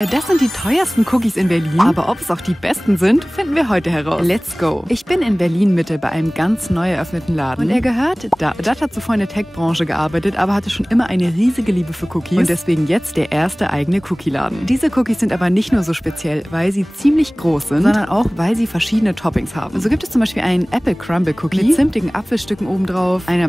Das sind die teuersten Cookies in Berlin, aber ob es auch die besten sind, finden wir heute heraus. Let's go! Ich bin in Berlin Mitte bei einem ganz neu eröffneten Laden und er gehört Da. Dat hat zuvor in der Tech-Branche gearbeitet, aber hatte schon immer eine riesige Liebe für Cookies und deswegen jetzt der erste eigene Cookie-Laden. Diese Cookies sind aber nicht nur so speziell, weil sie ziemlich groß sind, sondern auch, weil sie verschiedene Toppings haben. So gibt es zum Beispiel einen Apple Crumble Cookie mit zimtigen Apfelstücken obendrauf, einer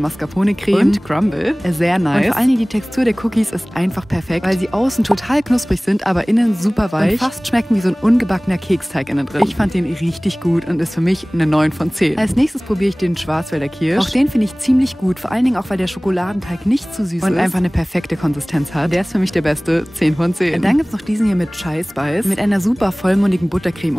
Mascarpone-Creme und Crumble. Sehr nice. Und vor allen Dingen die Textur der Cookies ist einfach perfekt, weil sie außen total knusprig sind, aber innen innen super weich und fast schmecken wie so ein ungebackener Keksteig innen drin. Ich fand den richtig gut und ist für mich eine 9 von 10. Als nächstes probiere ich den Schwarzwälder Kirsch. Auch den finde ich ziemlich gut, vor allen Dingen auch, weil der Schokoladenteig nicht zu süß und ist und einfach eine perfekte Konsistenz hat. Der ist für mich der beste 10 von 10. Dann gibt es noch diesen hier mit Chai Spice mit einer super vollmundigen Buttercreme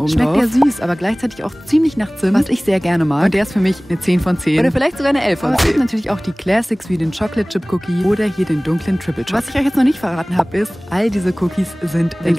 oben Schmeckt ja süß, aber gleichzeitig auch ziemlich nach Zimt, was ich sehr gerne mag. Und der ist für mich eine 10 von 10. Oder vielleicht sogar eine 11 von 10. Aber es gibt natürlich auch die Classics wie den Chocolate Chip Cookie oder hier den dunklen Triple Chip. Was ich euch jetzt noch nicht verraten habe, ist, all diese Cookies sind vegan